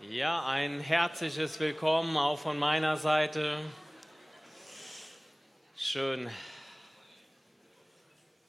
Ja, ein herzliches Willkommen auch von meiner Seite. Schön,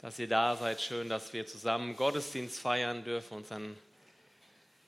dass ihr da seid. Schön, dass wir zusammen Gottesdienst feiern dürfen, unseren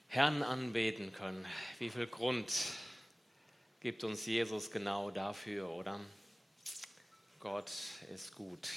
Herrn anbeten können. Wie viel Grund gibt uns Jesus genau dafür, oder? Gott ist gut.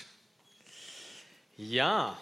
Ja,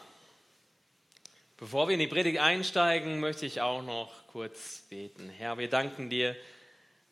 bevor wir in die Predigt einsteigen, möchte ich auch noch kurz beten. Herr, wir danken dir,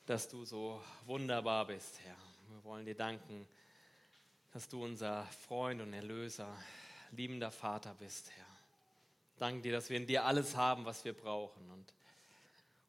dass du so wunderbar bist, Herr. Wir wollen dir danken, dass du unser Freund und Erlöser, liebender Vater bist, Herr. Danke dir, dass wir in dir alles haben, was wir brauchen. Und,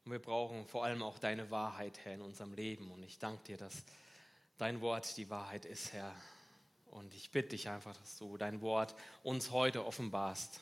und wir brauchen vor allem auch deine Wahrheit, Herr, in unserem Leben. Und ich danke dir, dass dein Wort die Wahrheit ist, Herr. Und ich bitte dich einfach, dass du dein Wort uns heute offenbarst,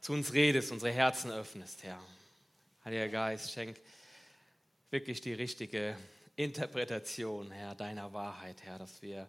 zu uns redest, unsere Herzen öffnest, Herr. Heiliger Geist, schenk wirklich die richtige Interpretation, Herr, deiner Wahrheit, Herr, dass wir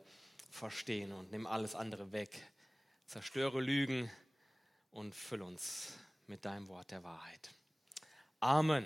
verstehen und nimm alles andere weg. Zerstöre Lügen und füll uns mit deinem Wort der Wahrheit. Amen.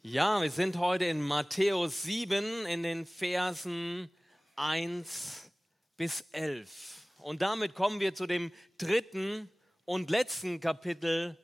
Ja, wir sind heute in Matthäus 7 in den Versen 1 bis 11. Und damit kommen wir zu dem dritten und letzten Kapitel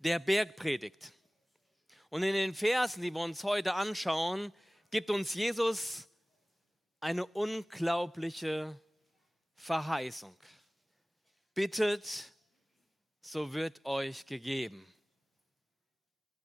der Bergpredigt. Und in den Versen, die wir uns heute anschauen, gibt uns Jesus eine unglaubliche Verheißung. Bittet, so wird euch gegeben.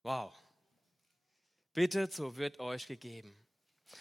Wow. Bittet, so wird euch gegeben.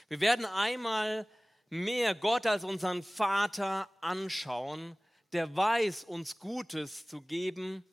Wir werden einmal mehr Gott als unseren Vater anschauen, der weiß, uns Gutes zu geben,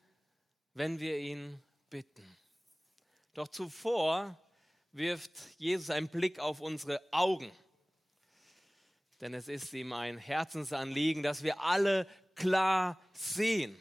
wenn wir ihn bitten. Doch zuvor wirft Jesus einen Blick auf unsere Augen. Denn es ist ihm ein Herzensanliegen, dass wir alle klar sehen.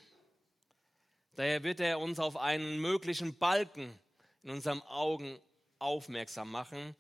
Daher wird er uns auf einen möglichen Balken in unseren Augen aufmerksam machen,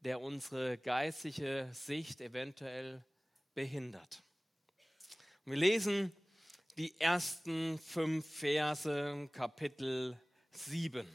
der unsere geistliche Sicht eventuell behindert. Und wir lesen die ersten fünf Verse, Kapitel 7.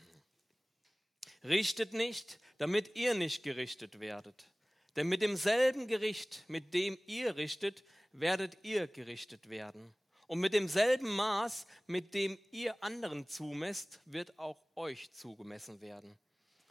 Richtet nicht, damit ihr nicht gerichtet werdet. Denn mit demselben Gericht, mit dem ihr richtet, werdet ihr gerichtet werden. Und mit demselben Maß, mit dem ihr anderen zumesst, wird auch euch zugemessen werden.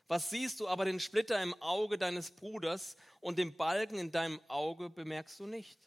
Was siehst du aber den Splitter im Auge deines Bruders und den Balken in deinem Auge bemerkst du nicht?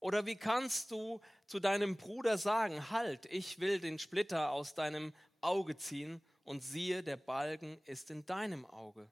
Oder wie kannst du zu deinem Bruder sagen, halt, ich will den Splitter aus deinem Auge ziehen und siehe, der Balken ist in deinem Auge?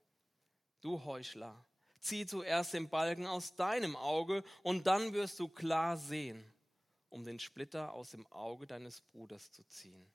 Du Heuchler, zieh zuerst den Balken aus deinem Auge und dann wirst du klar sehen, um den Splitter aus dem Auge deines Bruders zu ziehen.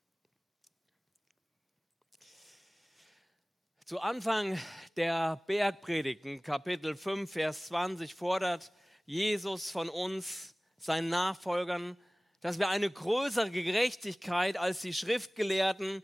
Zu Anfang der Bergpredigten, Kapitel 5, Vers 20, fordert Jesus von uns, seinen Nachfolgern, dass wir eine größere Gerechtigkeit als die Schriftgelehrten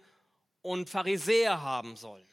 und Pharisäer haben sollen.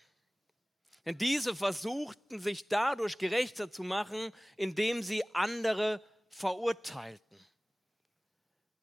Denn diese versuchten sich dadurch gerechter zu machen, indem sie andere verurteilten.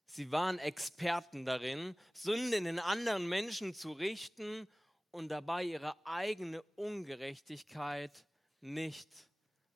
Sie waren Experten darin, Sünde in den anderen Menschen zu richten und dabei ihre eigene Ungerechtigkeit nicht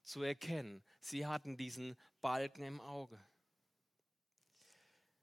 zu erkennen. Sie hatten diesen Balken im Auge.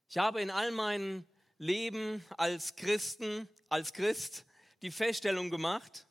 Ich habe in all meinem Leben als Christen, als Christ die Feststellung gemacht,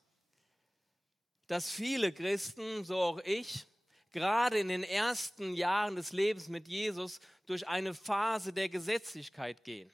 dass viele Christen, so auch ich, gerade in den ersten Jahren des Lebens mit Jesus durch eine Phase der Gesetzlichkeit gehen.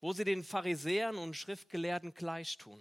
wo sie den Pharisäern und Schriftgelehrten gleichtun.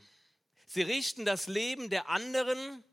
Sie richten das Leben der anderen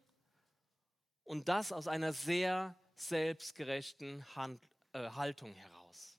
und das aus einer sehr selbstgerechten Hand, äh, Haltung heraus.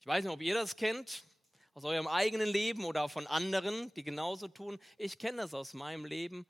Ich weiß nicht, ob ihr das kennt, aus eurem eigenen Leben oder von anderen, die genauso tun. Ich kenne das aus meinem Leben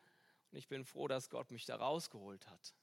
und ich bin froh, dass Gott mich da rausgeholt hat.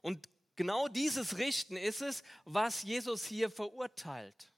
Und genau dieses Richten ist es, was Jesus hier verurteilt.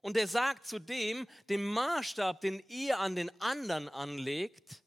Und er sagt zudem, dem Maßstab, den ihr an den anderen anlegt,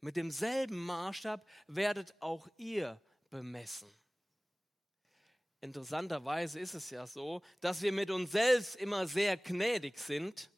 mit demselben Maßstab werdet auch ihr bemessen. Interessanterweise ist es ja so, dass wir mit uns selbst immer sehr gnädig sind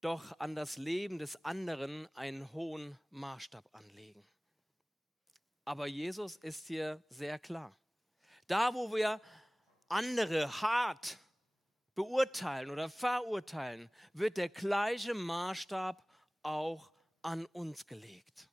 doch an das Leben des anderen einen hohen Maßstab anlegen. Aber Jesus ist hier sehr klar. Da, wo wir andere hart beurteilen oder verurteilen, wird der gleiche Maßstab auch an uns gelegt.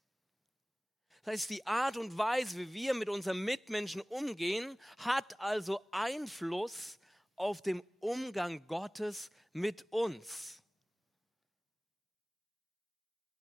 Das heißt, die Art und Weise, wie wir mit unseren Mitmenschen umgehen, hat also Einfluss auf den Umgang Gottes mit uns.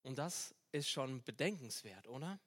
Und das ist schon bedenkenswert, oder?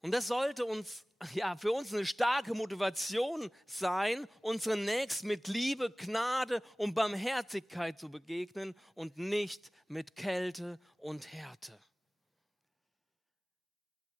Und das sollte uns, ja, für uns eine starke Motivation sein, unseren Nächsten mit Liebe, Gnade und Barmherzigkeit zu begegnen und nicht mit Kälte und Härte.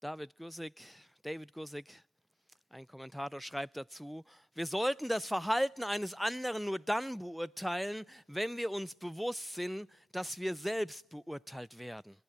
David Gussig, David Gussig, ein Kommentator schreibt dazu, wir sollten das Verhalten eines anderen nur dann beurteilen, wenn wir uns bewusst sind, dass wir selbst beurteilt werden.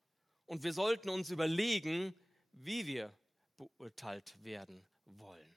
Und wir sollten uns überlegen, wie wir beurteilt werden wollen.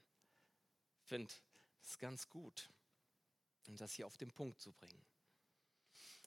Ich finde es ganz gut, um das hier auf den Punkt zu bringen.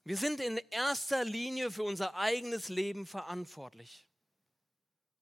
Wir sind in erster Linie für unser eigenes Leben verantwortlich.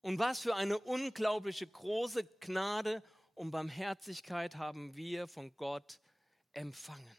Und was für eine unglaubliche große Gnade und Barmherzigkeit haben wir von Gott empfangen.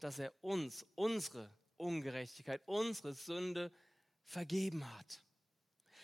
Dass er uns unsere Ungerechtigkeit, unsere Sünde vergeben hat.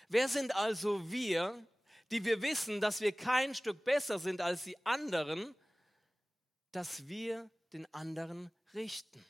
Wer sind also wir, die wir wissen, dass wir kein Stück besser sind als die anderen, dass wir den anderen richten.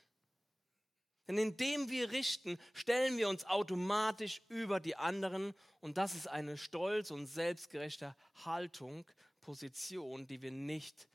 Denn indem wir richten, stellen wir uns automatisch über die anderen und das ist eine stolz und selbstgerechte Haltung, Position, die wir nicht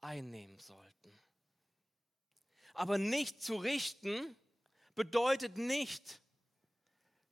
einnehmen sollten. Aber nicht zu richten bedeutet nicht,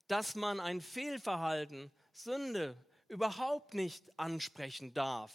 dass man ein Fehlverhalten, Sünde, überhaupt nicht ansprechen darf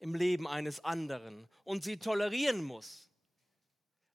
im Leben eines anderen und sie tolerieren muss,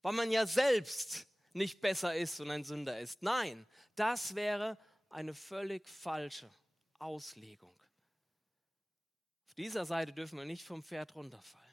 weil man ja selbst nicht besser ist und ein Sünder ist. Nein, das wäre eine völlig falsche Auslegung. Auf dieser Seite dürfen wir nicht vom Pferd runterfallen.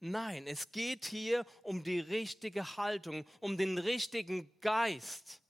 Nein, es geht hier um die richtige Haltung, um den richtigen Geist.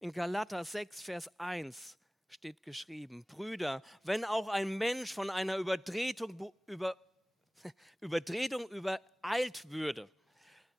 In Galater 6, Vers 1 steht geschrieben, Brüder, wenn auch ein Mensch von einer Übertretung, über, Übertretung übereilt würde,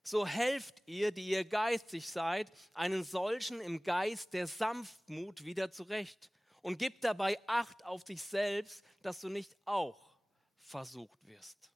so helft ihr, die ihr geistig seid, einen solchen im Geist der Sanftmut wieder zurecht und gib dabei Acht auf dich selbst, dass du nicht auch versucht wirst.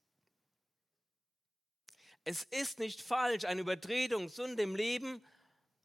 Es ist nicht falsch, eine Übertretung, Sünde im Leben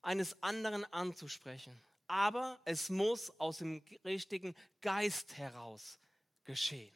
eines anderen anzusprechen aber es muss aus dem richtigen Geist heraus geschehen.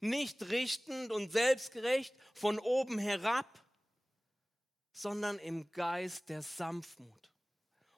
Nicht richtend und selbstgerecht von oben herab, sondern im Geist der Sanftmut.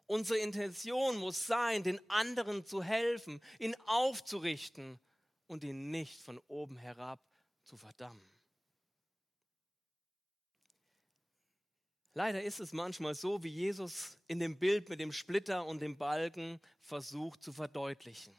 Unsere Intention muss sein, den anderen zu helfen, ihn aufzurichten und ihn nicht von oben herab zu verdammen. Leider ist es manchmal so, wie Jesus in dem Bild mit dem Splitter und dem Balken versucht zu verdeutlichen.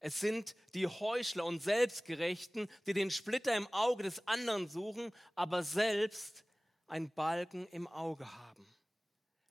Es sind die Heuchler und Selbstgerechten, die den Splitter im Auge des anderen suchen, aber selbst einen Balken im Auge haben,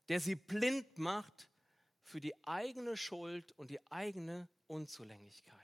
der sie blind macht für die eigene Schuld und die eigene Unzulänglichkeit.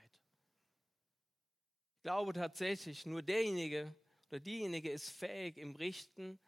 Ich glaube tatsächlich, nur derjenige oder diejenige ist fähig, im Richten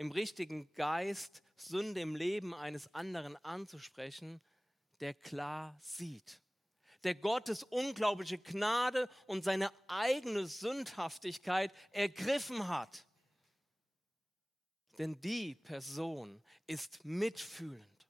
im richtigen Geist Sünde im Leben eines anderen anzusprechen, der klar sieht, der Gottes unglaubliche Gnade und seine eigene Sündhaftigkeit ergriffen hat. Denn die Person ist mitfühlend,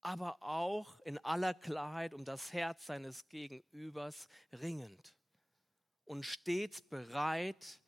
aber auch in aller Klarheit um das Herz seines Gegenübers ringend und stets bereit,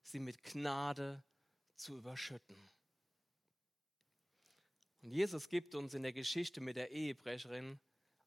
sie mit Gnade zu überschütten. Und Jesus gibt uns in der Geschichte mit der Ehebrecherin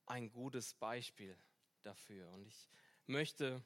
ein gutes Beispiel dafür. Und ich möchte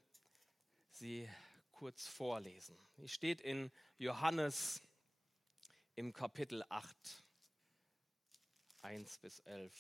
sie kurz vorlesen. Die steht in Johannes im Kapitel 8, 1 bis 11.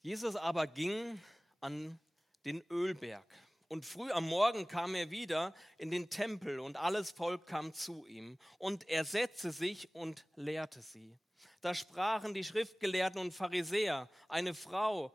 Jesus aber ging an den Ölberg Und früh am Morgen kam er wieder in den Tempel und alles Volk kam zu ihm. Und er setzte sich und lehrte sie. Da sprachen die Schriftgelehrten und Pharisäer, eine Frau,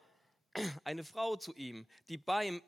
eine Frau zu ihm, die bei ihm,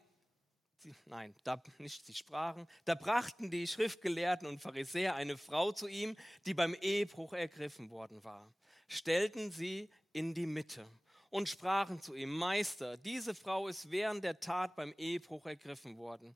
nein, da nicht sie sprachen, da brachten die Schriftgelehrten und Pharisäer eine Frau zu ihm, die beim Ehebruch ergriffen worden war, stellten sie in die Mitte und sprachen zu ihm, Meister, diese Frau ist während der Tat beim Ehebruch ergriffen worden.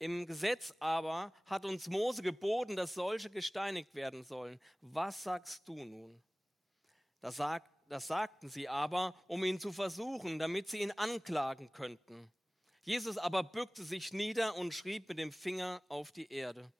Im Gesetz aber hat uns Mose geboten, dass solche gesteinigt werden sollen. Was sagst du nun? Das, sagt, das sagten sie aber, um ihn zu versuchen, damit sie ihn anklagen könnten. Jesus aber bückte sich nieder und schrieb mit dem Finger auf die Erde.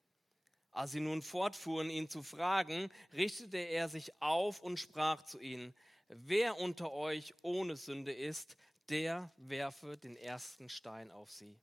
Als sie nun fortfuhren, ihn zu fragen, richtete er sich auf und sprach zu ihnen, wer unter euch ohne Sünde ist, der werfe den ersten Stein auf sie.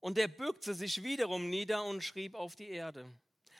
Und er bückte sich wiederum nieder und schrieb auf die Erde.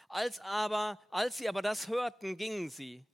Als aber, als sie aber das hörten, gingen sie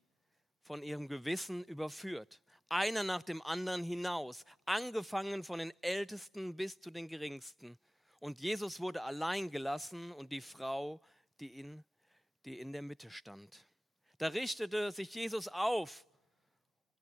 von ihrem Gewissen überführt, einer nach dem anderen hinaus, angefangen von den Ältesten bis zu den Geringsten. Und Jesus wurde allein gelassen und die Frau, die in, die in der Mitte stand. Da richtete sich Jesus auf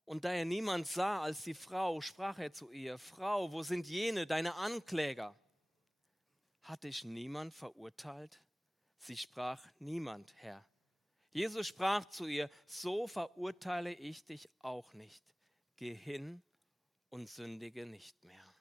und da er niemand sah als die Frau, sprach er zu ihr, Frau, wo sind jene, deine Ankläger? Hat dich niemand verurteilt? Sie sprach, niemand, Herr. Jesus sprach zu ihr, so verurteile ich dich auch nicht. Geh hin und sündige nicht mehr.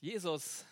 Jesus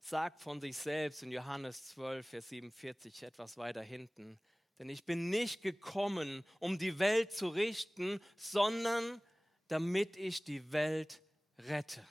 sagt von sich selbst in Johannes 12, Vers 47, etwas weiter hinten, denn ich bin nicht gekommen, um die Welt zu richten, sondern damit ich die Welt rette.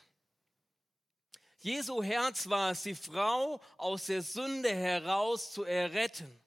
Jesu Herz war es, die Frau aus der Sünde heraus zu erretten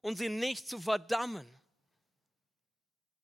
und sie nicht zu verdammen.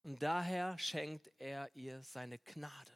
Und daher schenkt er ihr seine Gnade.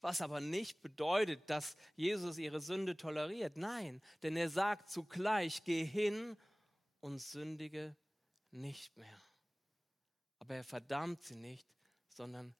Was aber nicht bedeutet, dass Jesus ihre Sünde toleriert. Nein, denn er sagt zugleich, geh hin und sündige nicht mehr. Aber er verdammt sie nicht, sondern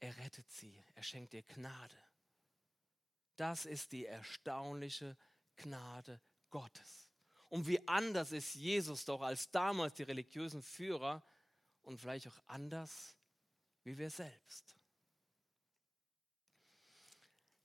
er rettet sie. Er schenkt ihr Gnade. Das ist die erstaunliche Gnade Gottes. Und wie anders ist Jesus doch als damals die religiösen Führer und vielleicht auch anders wie wir selbst.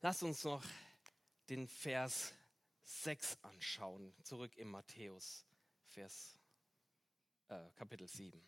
Lass uns noch den Vers 6 anschauen, zurück in Matthäus, Vers, äh, Kapitel 7.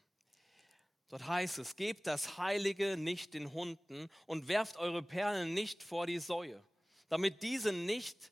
Dort heißt es, gebt das Heilige nicht den Hunden und werft eure Perlen nicht vor die Säue, damit diese nicht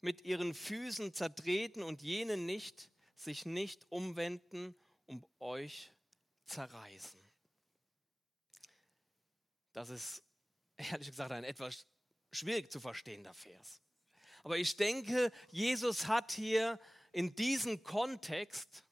mit ihren Füßen zertreten und jene nicht sich nicht umwenden um euch zerreißen. Das ist ehrlich gesagt ein etwas schwierig zu verstehender Vers. Aber ich denke, Jesus hat hier in diesem Kontext,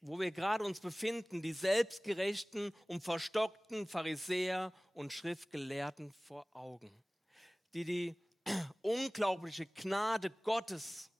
wo wir gerade uns befinden, die selbstgerechten und verstockten Pharisäer und Schriftgelehrten vor Augen, die die unglaubliche Gnade Gottes,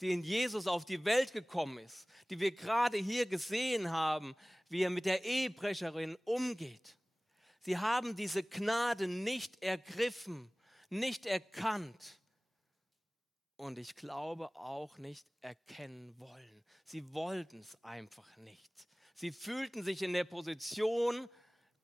die in Jesus auf die Welt gekommen ist, die wir gerade hier gesehen haben, wie er mit der Ehebrecherin umgeht, Sie haben diese Gnade nicht ergriffen, nicht erkannt und ich glaube auch nicht erkennen wollen. Sie wollten es einfach nicht. Sie fühlten sich in der Position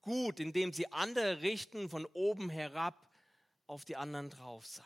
gut, indem sie andere richten von oben herab auf die anderen drauf sahen.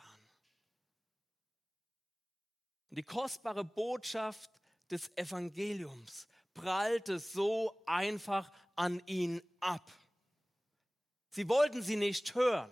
Und die kostbare Botschaft des Evangeliums prallte so einfach an ihnen ab. Sie wollten sie nicht hören.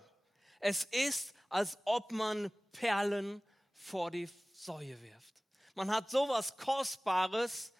Es ist, als ob man Perlen vor die Säue wirft. Man hat sowas Kostbares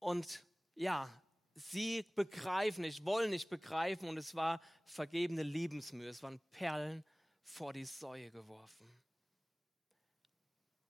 und ja, sie begreifen nicht, wollen nicht begreifen und es war vergebene Liebensmühe. Es waren Perlen vor die Säue geworfen.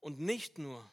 Und nicht nur,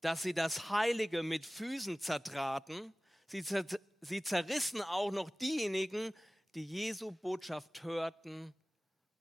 dass sie das Heilige mit Füßen zertraten, sie, zer sie zerrissen auch noch diejenigen, die Jesu Botschaft hörten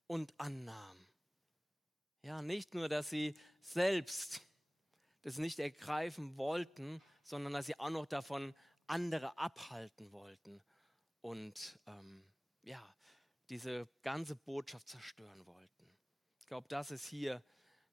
und annahmen. Ja, nicht nur, dass sie selbst das nicht ergreifen wollten, sondern dass sie auch noch davon andere abhalten wollten und ähm, ja, diese ganze Botschaft zerstören wollten. Ich glaube, das ist hier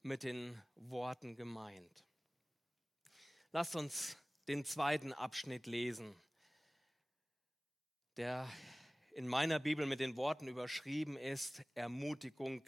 mit den Worten gemeint. Lasst uns den zweiten Abschnitt lesen, der in meiner Bibel mit den Worten überschrieben ist, Ermutigung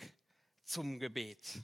zum Gebet.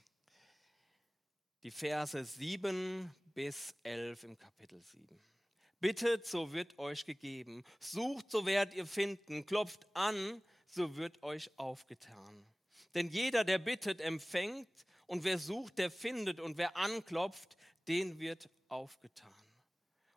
Die Verse 7 bis 11 im Kapitel 7. Bittet, so wird euch gegeben. Sucht, so werdet ihr finden. Klopft an, so wird euch aufgetan. Denn jeder, der bittet, empfängt. Und wer sucht, der findet. Und wer anklopft, den wird aufgetan.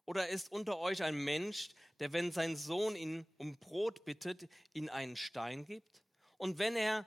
Oder ist unter euch ein Mensch, der, wenn sein Sohn ihn um Brot bittet, ihn einen Stein gibt? Und wenn er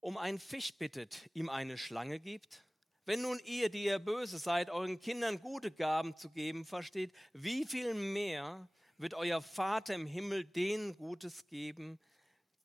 um einen Fisch bittet, ihm eine Schlange gibt? Wenn nun ihr, die ihr böse seid, euren Kindern gute Gaben zu geben versteht, wie viel mehr wird euer Vater im Himmel denen Gutes geben,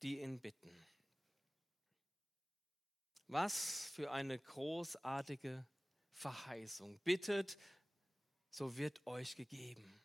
die ihn bitten? Was für eine großartige Verheißung. Bittet, so wird euch gegeben.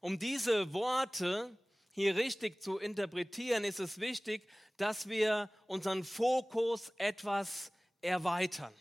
Um diese Worte hier richtig zu interpretieren, ist es wichtig, dass wir unseren Fokus etwas erweitern.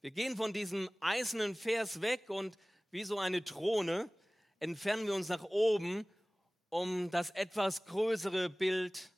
Wir gehen von diesem eisernen Vers weg und wie so eine Drohne entfernen wir uns nach oben, um das etwas größere Bild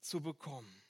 zu bekommen.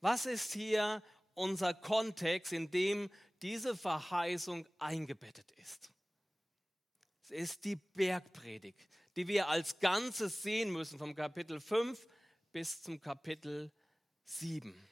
Was ist hier unser Kontext, in dem diese Verheißung eingebettet ist? Es ist die Bergpredigt, die wir als Ganzes sehen müssen, vom Kapitel 5 bis zum Kapitel 7.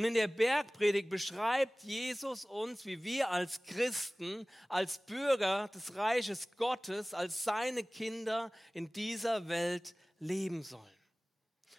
Und in der Bergpredigt beschreibt Jesus uns, wie wir als Christen, als Bürger des Reiches Gottes, als seine Kinder in dieser Welt leben sollen.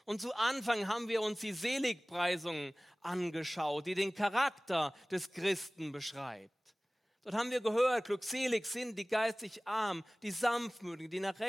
Und zu Anfang haben wir uns die Seligpreisungen angeschaut, die den Charakter des Christen beschreibt. Dort haben wir gehört, glückselig sind die geistig arm, die sanftmütigen, die nach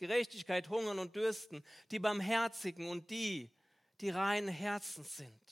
Gerechtigkeit hungern und dürsten, die barmherzigen und die, die reinen Herzens sind.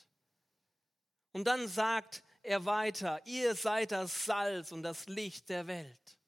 Und dann sagt er weiter, ihr seid das Salz und das Licht der Welt.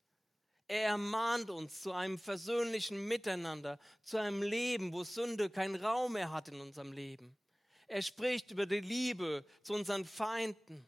Er ermahnt uns zu einem versöhnlichen Miteinander, zu einem Leben, wo Sünde keinen Raum mehr hat in unserem Leben. Er spricht über die Liebe zu unseren Feinden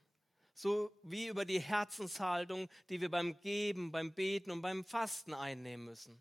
so wie über die Herzenshaltung, die wir beim Geben, beim Beten und beim Fasten einnehmen müssen.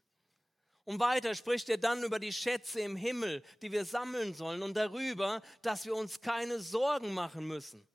Und weiter spricht er dann über die Schätze im Himmel, die wir sammeln sollen und darüber, dass wir uns keine Sorgen machen müssen,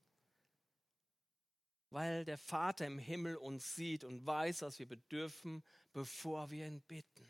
weil der Vater im Himmel uns sieht und weiß, was wir bedürfen, bevor wir ihn bitten.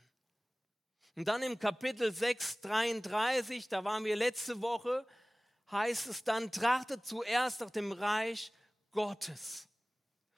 Und dann im Kapitel 6, 33, da waren wir letzte Woche, heißt es dann, trachtet zuerst nach dem Reich Gottes.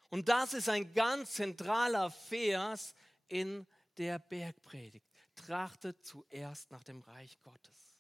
Und das ist ein ganz zentraler Vers in der Bergpredigt. Trachtet zuerst nach dem Reich Gottes.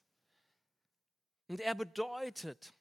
Und er bedeutet,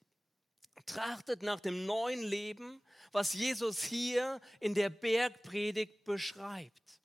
trachtet nach dem neuen Leben, was Jesus hier in der Bergpredigt beschreibt.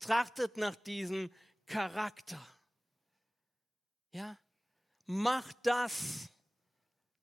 Trachtet nach diesem Charakter. Ja, macht das,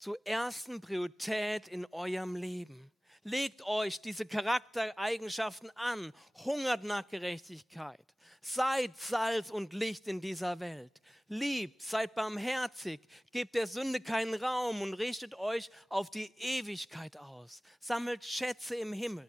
zur ersten Priorität in eurem Leben. Legt euch diese Charaktereigenschaften an, hungert nach Gerechtigkeit, seid Salz und Licht in dieser Welt, liebt, seid barmherzig, gebt der Sünde keinen Raum und richtet euch auf die Ewigkeit aus, sammelt Schätze im Himmel.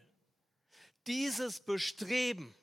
Dieses Bestreben,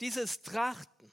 dieses Trachten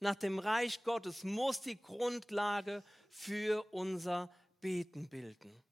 nach dem Reich Gottes muss die Grundlage für unser Beten bilden.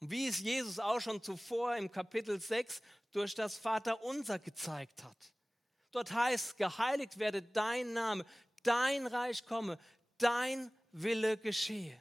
Und wie es Jesus auch schon zuvor im Kapitel 6 durch das Vaterunser gezeigt hat. Dort heißt, geheiligt werde dein Name, dein Reich komme, dein Wille geschehe.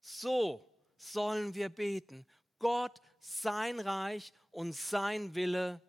So sollen wir beten. Gott, sein Reich und sein Wille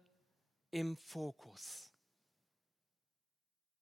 im Fokus.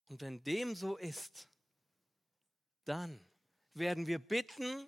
Und wenn dem so ist, dann werden wir bitten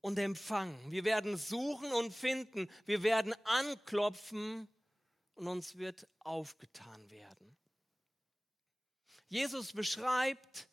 und empfangen. Wir werden suchen und finden. Wir werden anklopfen und uns wird aufgetan werden. Jesus beschreibt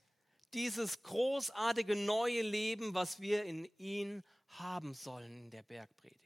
dieses großartige neue Leben, was wir in ihn haben sollen in der Bergpredigt.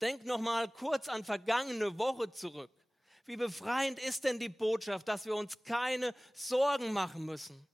Denk noch mal kurz an vergangene Woche zurück. Wie befreiend ist denn die Botschaft, dass wir uns keine Sorgen machen müssen?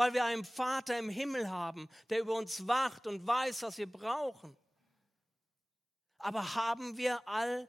weil wir einen Vater im Himmel haben, der über uns wacht und weiß, was wir brauchen. Aber haben wir all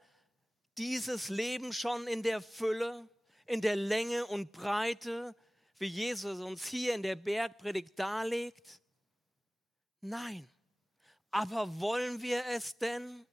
dieses Leben schon in der Fülle, in der Länge und Breite, wie Jesus uns hier in der Bergpredigt darlegt? Nein. Aber wollen wir es denn?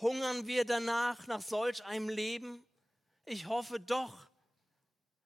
Hungern wir danach, nach solch einem Leben? Ich hoffe doch.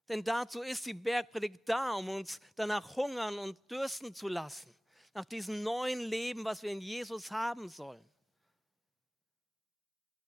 Denn dazu ist die Bergpredigt da, um uns danach hungern und dürsten zu lassen. Nach diesem neuen Leben, was wir in Jesus haben sollen.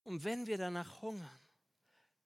Und wenn wir danach hungern,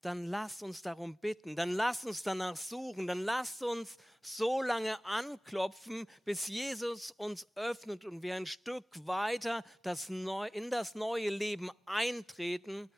dann lasst uns darum bitten, dann lasst uns danach suchen, dann lasst uns so lange anklopfen, bis Jesus uns öffnet und wir ein Stück weiter das Neu in das neue Leben eintreten,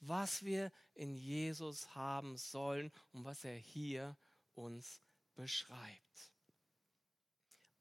was wir in Jesus haben sollen und was er hier uns beschreibt.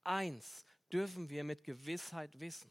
Eins dürfen wir mit Gewissheit wissen.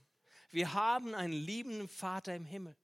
Wir haben einen liebenden Vater im Himmel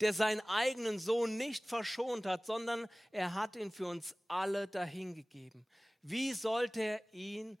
der seinen eigenen Sohn nicht verschont hat, sondern er hat ihn für uns alle dahingegeben. Wie sollte er ihn,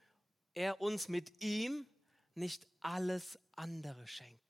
er uns mit ihm nicht alles andere schenken?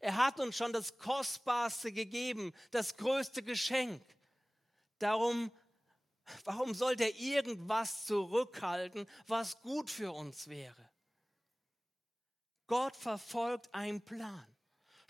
Er hat uns schon das Kostbarste gegeben, das größte Geschenk. Darum, warum sollte er irgendwas zurückhalten, was gut für uns wäre? Gott verfolgt einen Plan.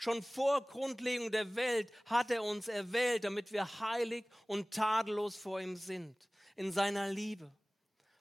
Schon vor Grundlegung der Welt hat er uns erwählt, damit wir heilig und tadellos vor ihm sind, in seiner Liebe.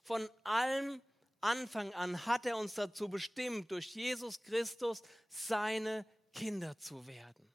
Von allem Anfang an hat er uns dazu bestimmt, durch Jesus Christus seine Kinder zu werden.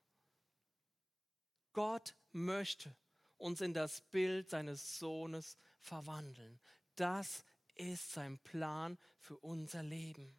Gott möchte uns in das Bild seines Sohnes verwandeln. Das ist sein Plan für unser Leben.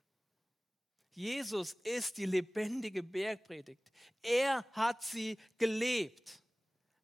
Jesus ist die lebendige Bergpredigt. Er hat sie gelebt.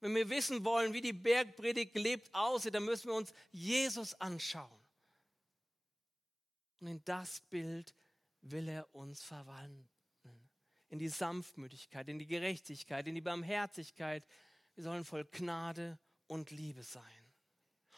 Wenn wir wissen wollen, wie die Bergpredigt gelebt aussieht, dann müssen wir uns Jesus anschauen. Und in das Bild will er uns verwandeln. In die Sanftmütigkeit, in die Gerechtigkeit, in die Barmherzigkeit. Wir sollen voll Gnade und Liebe sein.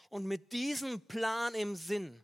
Und mit diesem Plan im Sinn,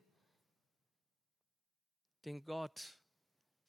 den Gott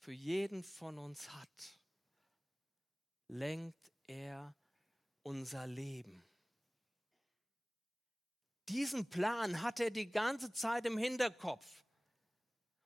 für jeden von uns hat, lenkt er unser Leben. Diesen Plan hat er die ganze Zeit im Hinterkopf.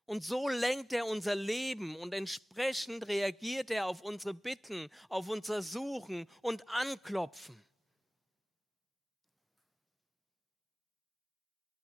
Und so lenkt er unser Leben und entsprechend reagiert er auf unsere Bitten, auf unser Suchen und Anklopfen.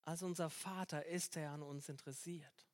Als unser Vater ist er an uns interessiert.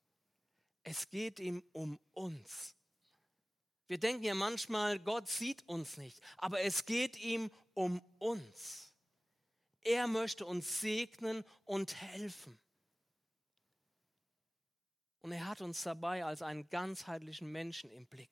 Es geht ihm um uns. Wir denken ja manchmal, Gott sieht uns nicht, aber es geht ihm um uns. Er möchte uns segnen und helfen. Und er hat uns dabei als einen ganzheitlichen Menschen im Blick.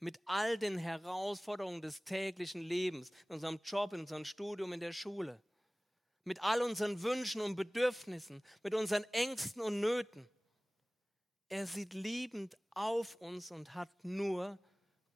Mit all den Herausforderungen des täglichen Lebens, in unserem Job, in unserem Studium, in der Schule. Mit all unseren Wünschen und Bedürfnissen, mit unseren Ängsten und Nöten. Er sieht liebend auf uns und hat nur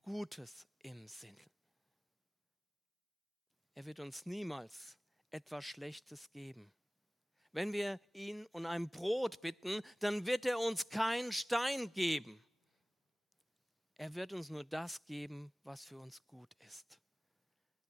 Gutes im Sinn. Er wird uns niemals etwas Schlechtes geben. Wenn wir ihn um ein Brot bitten, dann wird er uns keinen Stein geben. Er wird uns nur das geben, was für uns gut ist.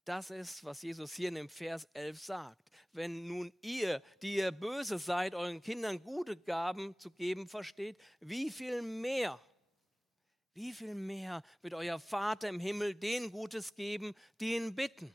Das ist, was Jesus hier in dem Vers 11 sagt. Wenn nun ihr, die ihr böse seid, euren Kindern gute Gaben zu geben versteht, wie viel mehr, wie viel mehr wird euer Vater im Himmel denen Gutes geben, die ihn bitten?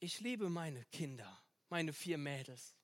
Ich liebe meine Kinder, meine vier Mädels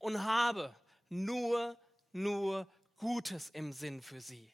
und habe nur, nur Gutes im Sinn für sie.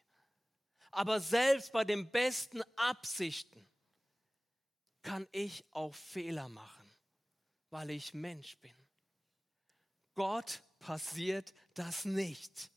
Aber selbst bei den besten Absichten kann ich auch Fehler machen, weil ich Mensch bin. Gott passiert das nicht.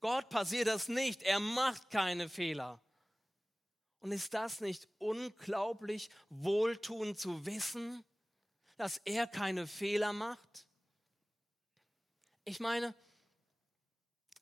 Gott passiert das nicht. Er macht keine Fehler. Und ist das nicht unglaublich wohltuend zu wissen, dass er keine Fehler macht? Ich meine,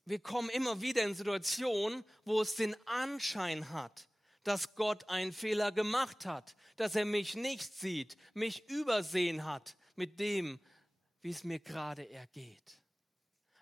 wir kommen immer wieder in Situationen, wo es den Anschein hat, dass Gott einen Fehler gemacht hat, dass er mich nicht sieht, mich übersehen hat mit dem, wie es mir gerade ergeht.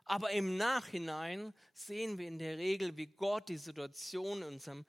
Aber im Nachhinein sehen wir in der Regel, wie Gott die Situation in unserem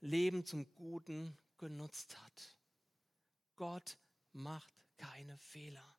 Leben zum Guten genutzt hat. Gott macht keine Fehler.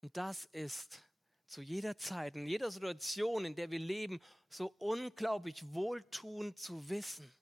Und das ist zu jeder Zeit, in jeder Situation, in der wir leben, so unglaublich wohltuend zu wissen.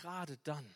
Gerade dann,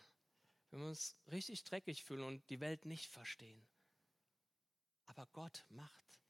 wenn wir uns richtig dreckig fühlen und die Welt nicht verstehen. Aber Gott macht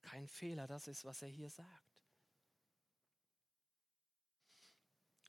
keinen Fehler, das ist, was er hier sagt.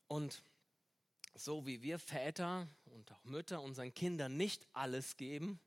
Und so wie wir Väter und auch Mütter unseren Kindern nicht alles geben,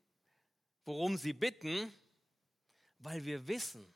worum sie bitten, weil wir wissen,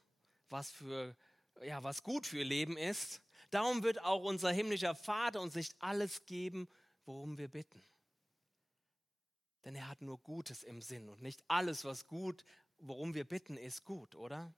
was, für, ja, was gut für ihr Leben ist. Darum wird auch unser himmlischer Vater uns nicht alles geben, worum wir bitten. Denn er hat nur Gutes im Sinn und nicht alles, was gut, worum wir bitten, ist gut, oder?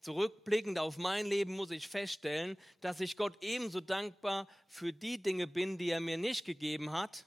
Zurückblickend auf mein Leben muss ich feststellen, dass ich Gott ebenso dankbar für die Dinge bin, die er mir nicht gegeben hat,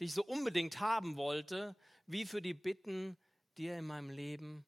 die ich so unbedingt haben wollte, wie für die Bitten, die er in meinem Leben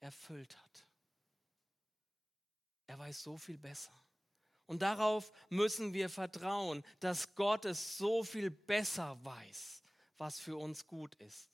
erfüllt hat. Er weiß so viel besser. Und darauf müssen wir vertrauen, dass Gott es so viel besser weiß, was für uns gut ist.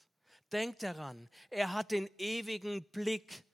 Denkt daran, er hat den ewigen Blick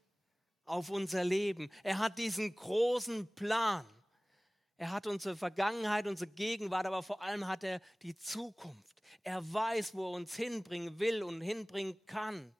auf unser Leben. Er hat diesen großen Plan. Er hat unsere Vergangenheit, unsere Gegenwart, aber vor allem hat er die Zukunft. Er weiß, wo er uns hinbringen will und hinbringen kann.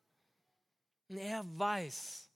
Und er weiß,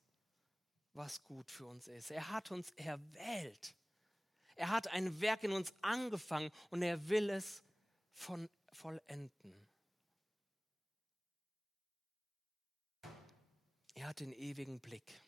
was gut für uns ist. Er hat uns erwählt. Er hat ein Werk in uns angefangen und er will es von vollenden. Er hat den ewigen Blick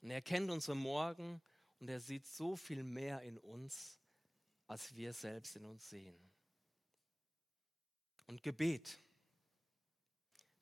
und er kennt unsere Morgen und er sieht so viel mehr in uns, als wir selbst in uns sehen. Und Gebet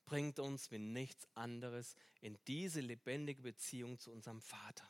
bringt uns wie nichts anderes in diese lebendige Beziehung zu unserem Vater.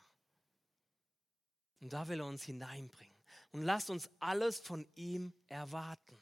Und da will er uns hineinbringen. Und lasst uns alles von ihm erwarten.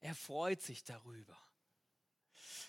Er freut sich darüber.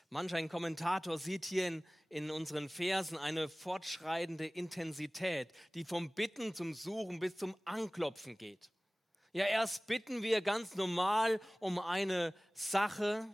Manch ein Kommentator sieht hier in, in unseren Versen eine fortschreitende Intensität, die vom Bitten zum Suchen bis zum Anklopfen geht. Ja, erst bitten wir ganz normal um eine Sache,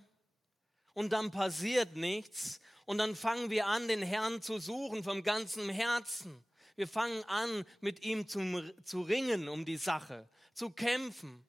und dann passiert nichts und dann fangen wir an, den Herrn zu suchen vom ganzen Herzen. Wir fangen an, mit ihm zu, zu ringen um die Sache, zu kämpfen.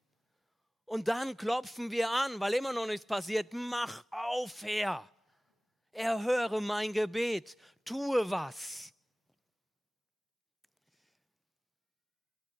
Und dann klopfen wir an, weil immer noch nichts passiert. Mach auf, Herr. Erhöre mein Gebet. Tue was.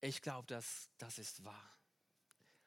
Ich glaube, das, das ist wahr.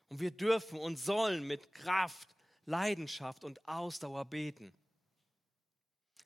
Und wir dürfen und sollen mit Kraft Leidenschaft und Ausdauer beten.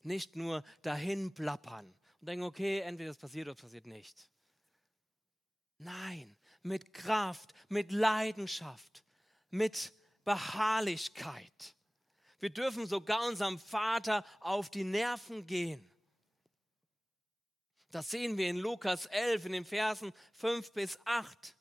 Nicht nur dahin plappern und denken, okay, entweder es passiert oder es passiert nicht. Nein, mit Kraft, mit Leidenschaft, mit Beharrlichkeit. Wir dürfen sogar unserem Vater auf die Nerven gehen. Das sehen wir in Lukas 11 in den Versen 5 bis 8.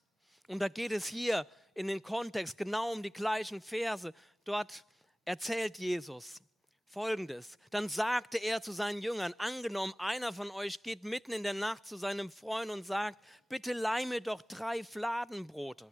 Und da geht es hier in den Kontext genau um die gleichen Verse. Dort erzählt Jesus Folgendes. Dann sagte er zu seinen Jüngern, angenommen, einer von euch geht mitten in der Nacht zu seinem Freund und sagt, bitte leih mir doch drei Fladenbrote.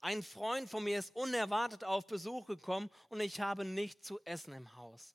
Ein Freund von mir ist unerwartet auf Besuch gekommen und ich habe nichts zu essen im Haus.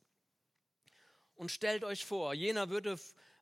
Und stellt euch vor, jener würde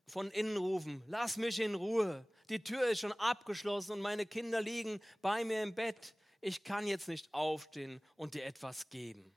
von innen rufen, lass mich in Ruhe, die Tür ist schon abgeschlossen und meine Kinder liegen bei mir im Bett ich kann jetzt nicht aufstehen und dir etwas geben.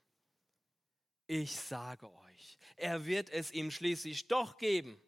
Ich sage euch, er wird es ihm schließlich doch geben.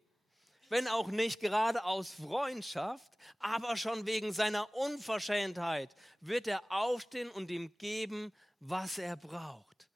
Wenn auch nicht gerade aus Freundschaft, aber schon wegen seiner Unverschämtheit wird er aufstehen und ihm geben, was er braucht.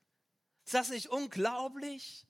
Ist das nicht unglaublich?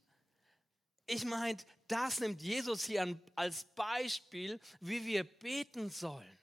Ich meine, das nimmt Jesus hier als Beispiel, wie wir beten sollen.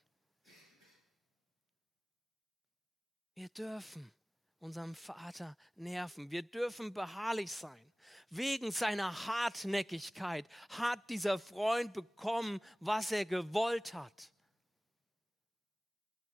Wir dürfen unserem Vater nerven. Wir dürfen beharrlich sein. Wegen seiner Hartnäckigkeit hat dieser Freund bekommen, was er gewollt hat.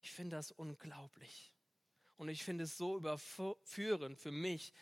Ich finde das unglaublich. Und ich finde es so überführend für mich,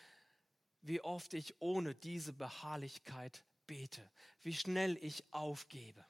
wie oft ich ohne diese Beharrlichkeit bete, wie schnell ich aufgebe.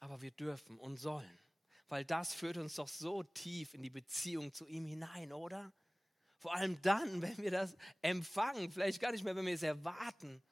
aber wir dürfen und sollen, weil das führt uns doch so tief in die Beziehung zu ihm hinein, oder? Vor allem dann, wenn wir das empfangen, vielleicht gar nicht mehr, wenn wir es erwarten.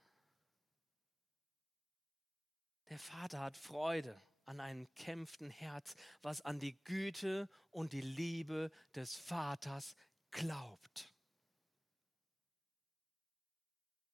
Der Vater hat Freude an einem kämpften Herz, was an die Güte und die Liebe des Vaters glaubt.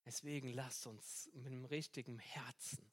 Deswegen lasst uns mit dem richtigen Herzen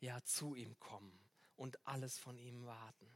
ja zu ihm kommen und alles von ihm warten.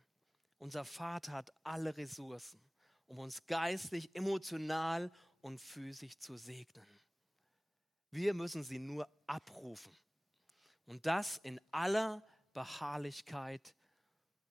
Unser Vater hat alle Ressourcen, um uns geistlich, emotional und physisch zu segnen. Wir müssen sie nur abrufen. Und das in aller Beharrlichkeit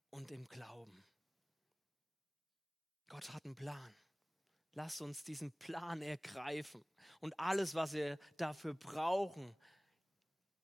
und im Glauben. Gott hat einen Plan. Lasst uns diesen Plan ergreifen und alles, was wir dafür brauchen,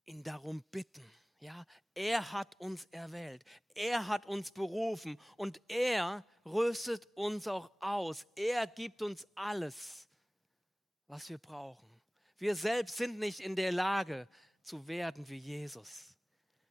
ihn darum bitten. Ja, er hat uns erwählt, er hat uns berufen und er rüstet uns auch aus. Er gibt uns alles, was wir brauchen. Wir selbst sind nicht in der Lage zu werden wie Jesus.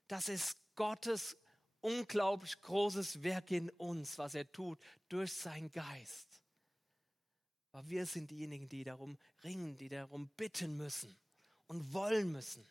Das ist Gottes unglaublich großes Werk in uns, was er tut durch seinen Geist. Aber wir sind diejenigen, die darum ringen, die darum bitten müssen und wollen müssen.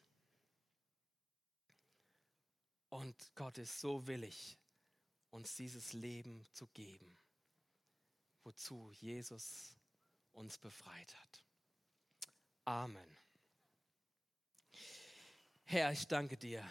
Und Gott ist so willig, uns dieses Leben zu geben, wozu Jesus uns befreit hat. Amen. Herr, ich danke dir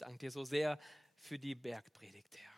danke dir so sehr für die Bergpredigt, Herr.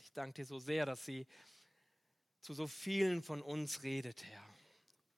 Ich danke dir so sehr, dass sie zu so vielen von uns redet, Herr.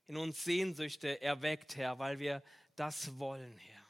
In uns Sehnsüchte erweckt, Herr, weil wir das wollen, Herr.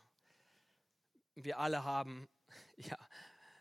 Wir alle haben,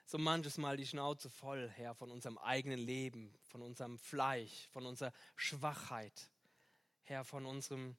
so manches Mal die Schnauze voll, Herr, von unserem eigenen Leben, von unserem Fleisch, von unserer Schwachheit, Herr, von unserem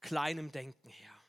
kleinen Denken, Herr.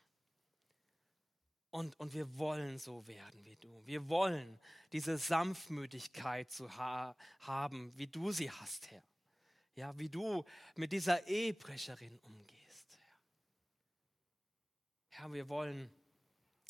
Und, und wir wollen so werden wie du. Wir wollen diese Sanftmütigkeit zu ha haben, wie du sie hast, Herr. Ja, wie du mit dieser Ehebrecherin umgehst, Herr. Herr, wir wollen,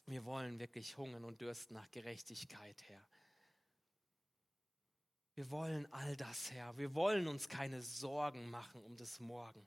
wir wollen wirklich hungern und dürsten nach Gerechtigkeit, Herr. Wir wollen all das, Herr. Wir wollen uns keine Sorgen machen um das Morgen.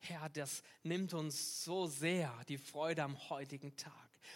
Herr, das nimmt uns so sehr die Freude am heutigen Tag.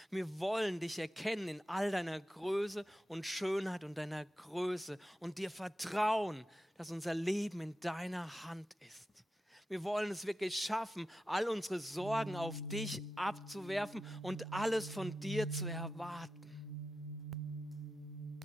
Wir wollen dich erkennen in all deiner Größe und Schönheit und deiner Größe und dir vertrauen, dass unser Leben in deiner Hand ist. Wir wollen es wirklich schaffen, all unsere Sorgen auf dich abzuwerfen und alles von dir zu erwarten.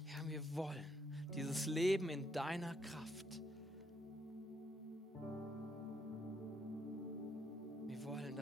Herr, wir wollen dieses Leben in deiner Kraft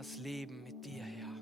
das Leben mit dir, Herr.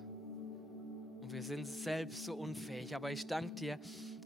Und wir sind selbst so unfähig, aber ich danke dir,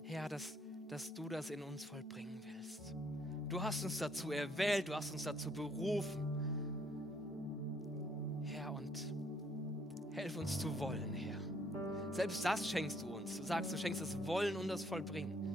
Herr, dass, dass du das in uns vollbringen willst. Du hast uns dazu erwählt, du hast uns dazu berufen. Herr, und helf uns zu wollen, Herr. Selbst das schenkst du uns. Du sagst, du schenkst das Wollen und das Vollbringen.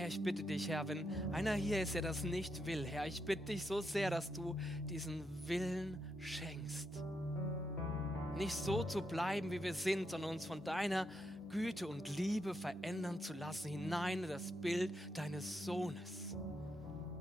Herr, ich bitte dich, Herr, wenn einer hier ist, der das nicht will, Herr, ich bitte dich so sehr, dass du diesen Willen schenkst nicht so zu bleiben, wie wir sind, sondern uns von deiner Güte und Liebe verändern zu lassen, hinein in das Bild deines Sohnes.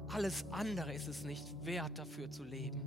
Alles andere ist es nicht wert, dafür zu leben.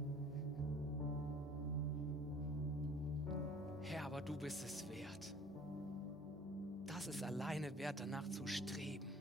Herr, aber du bist es wert. Das ist alleine wert, danach zu streben.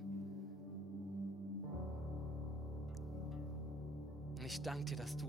Und ich danke dir, dass du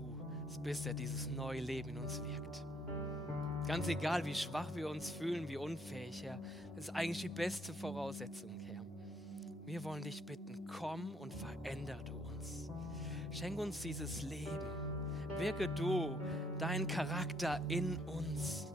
es bist, der dieses neue Leben in uns wirkt. Ganz egal, wie schwach wir uns fühlen, wie unfähig, Herr. Das ist eigentlich die beste Voraussetzung, Herr. Wir wollen dich bitten, komm und verändere du uns. Schenk uns dieses Leben. Wirke du deinen Charakter in uns.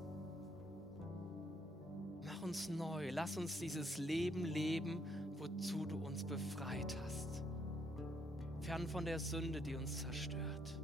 Mach uns neu. Lass uns dieses Leben leben, wozu du uns befreit hast fern von der Sünde, die uns zerstört.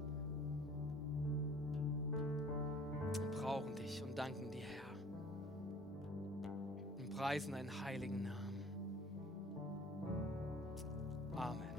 Wir brauchen dich und danken dir, Herr. Und preisen deinen heiligen Namen. Amen.